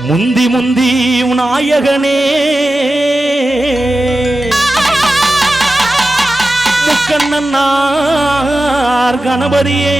முந்தி முந்தி நாயகனே. முக்கண்ணன்னார் கணபதியே.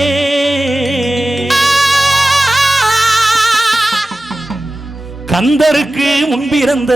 கந்தருக்கு முன்பிருந்த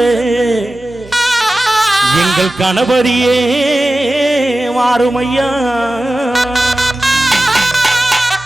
எங்கள் கணபதியே வாருமையா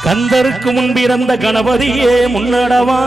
கந்தருக்கு முன்பிறந்த கணபதியே முன்னடவா.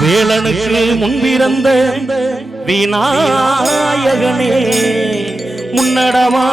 வேலனுக்கு முன்பிறந்த விநாயகனே முன்னடவா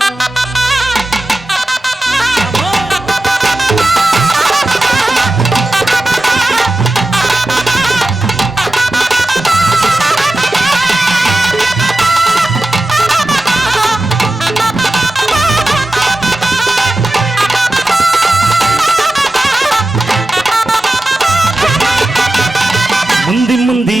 முந்தி முந்தி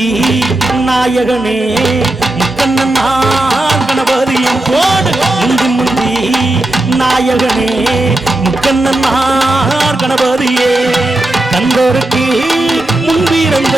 நாயகனே முக்கண்ணன் கணபதியும் போடு முந்தி முந்தி நாயகனே முக்கண்ணன் கணபதியே. கந்தோருக்கு முன்பிருந்த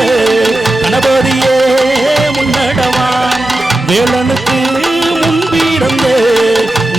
கணபதியே முன்னடவான் வேலனுக்கு முன்பிருந்த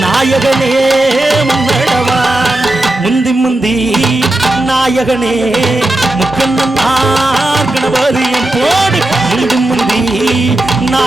நாயகனே முன்னடவான் முந்தி முந்தி நாயகனே முக்கண்ணன் கணபதியும்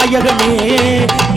நாயகனே.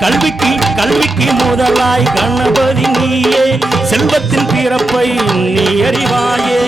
கல்விக்கு கல்விக்கு முதலாய் கணபதி நீயே செல்வத்தின் பிறப்பை நீ அறிவாயே.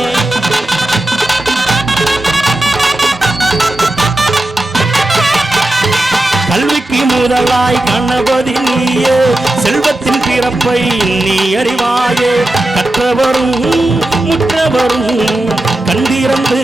கல்விக்கு முதலாய் கணபதி நீயே செல்வத்தின் பிறப்பை நீ அறிவாயே. கற்றவரும் முற்றவரும் கண்டிரந்து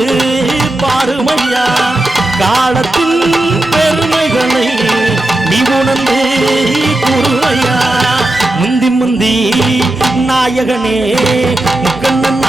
நாயகனே முக்கண்ணன்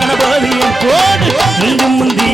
கணபதியின் போடு முந்தி முந்தி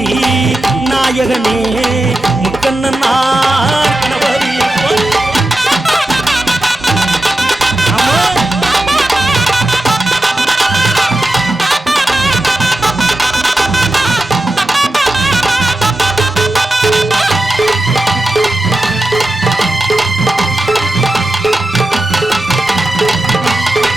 நாயகனே.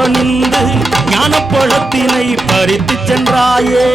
பணிந்து ஞானப்பழத்தினை பறித்து சென்றாயே.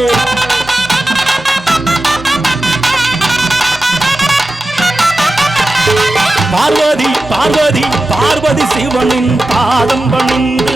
பார்வதி பார்வதி பார்வதி சிவனின் பாதம் பணிந்து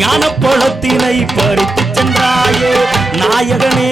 ஞானப்பழத்தினை பறித்து சென்றாயே. நாயகனே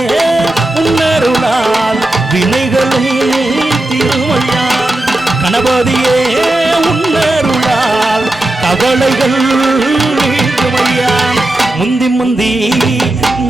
உன்னருளால் வினைகளும் திருமையான் கணபதியே உன்னருளால் கவலைகள் முந்தி முந்தி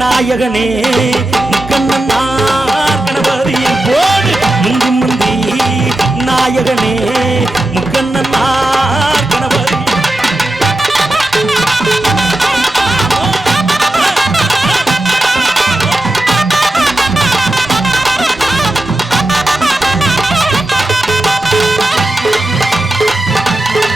நாயகனே முக்கண்ணன்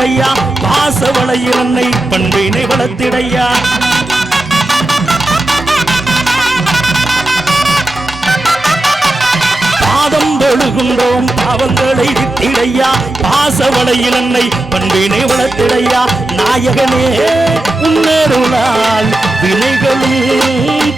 திட்டிடையா பாசவள இரண்டை பண்பினை வளர்த்திடையா பாதம் தொழுகின்றோம் பாவங்களை திட்டிடையா பாசவள இளன்னை பண்பினை வளர்த்திடையா நாயகனே உன்னருளால் வினைகளும்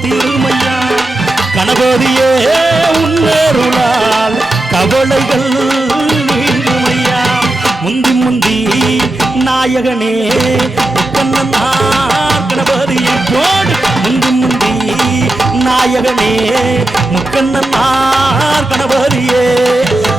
திருமையா? கணபதியே உன்னருளால் கவலைகள் மகனே முக்கண்ணனார் கணபதியை போடு முந்தி முந்தி நாயகனே முக்கண்ணனார் கணபதியே.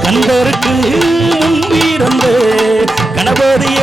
கந்தருக்கு முன்பிறந்து கணபதியே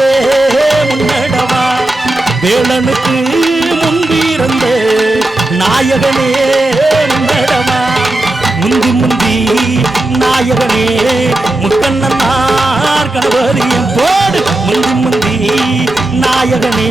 முந்தி நாயகனே முக்கண்ணனார் கணபதியும் போடு. முந்தி முந்தி நாயகனே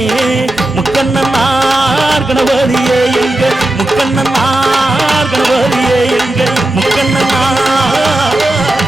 முக்கண்ணனார் கணபதியே எங்க? முக்கண்ணனார் கணபதியே எங்க? முக்கண்ணனார்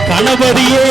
கணபதியே